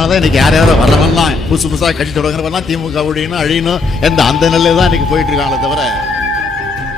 அதனால தான் இன்னைக்கு யார் யாரோ வரவெல்லாம் புதுசு புதுசாக கட்சி தொடங்குறவெல்லாம் திமுக ஒழியணும் அழியணும் எந்த அந்த நிலையில் தான் இன்னைக்கு போயிட்டு இருக்காங்களே தவிர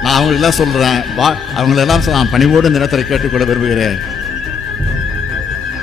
நான் அவங்களெல்லாம் சொல்றேன். வா அவங்களெல்லாம் நான் பணிவோடு இந்த நேரத்தில் கேட்டுக்கொள்ள விரும்புகிறேன்.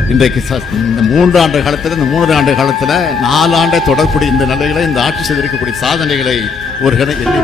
இன்றைக்கு ச- இந்த மூன்று ஆண்டு காலத்தில் இந்த மூன்று ஆண்டு காலத்தில் நாலு ஆண்டை தொடரக்கூடிய இந்த நிலைகளை இந்த ஆட்சி செய்திருக்கக்கூடிய சாதனைகளை ஒரு கதை எண்ணி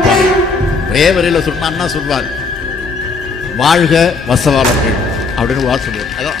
ஒரே வரையில் சொன்னான்னா சொல்வார் வாழ்க வசவாளர்கள் அப்படின்னு வா சொல்லுவார். அதான்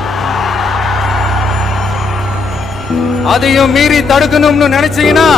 அதையும் மீறி தடுக்கணும்னு நினைச்சீங்கன்னா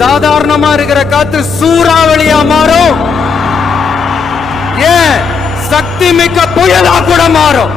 சாதாரணமா இருக்கிற காத்து சூறாவளியா மாறும். ஏன்? சக்தி மிக்க புயலா கூட மாறும்.